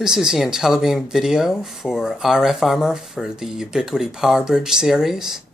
This is the IntelliBeam video for RF armor for the Ubiquiti PowerBridge series.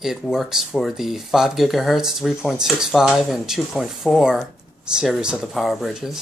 It works for the 5 GHz, 3.65, and 2.4 series of the PowerBridges.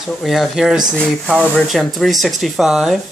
So what we have here is the PowerBridge M365.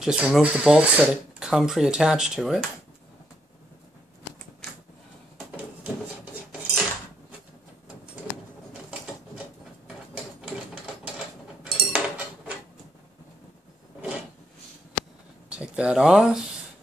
Just remove the bolts that come pre-attached to it. Take that off.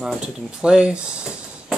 Mount it in place.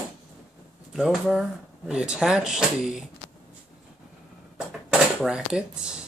Over. Reattach the brackets.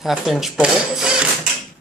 Half inch bolts.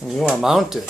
And you are mounted.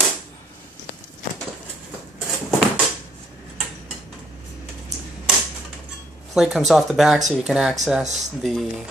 Plate comes off the back so you can access the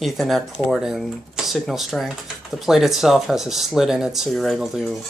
Ethernet port and signal strength. The plate itself has a slit in it so you're able to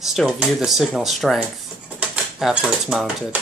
still view the signal strength after it's mounted.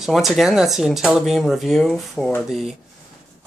So once again, that's the IntelliBeam review for the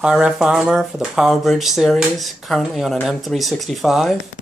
RF armor for the PowerBridge series, currently on an M365.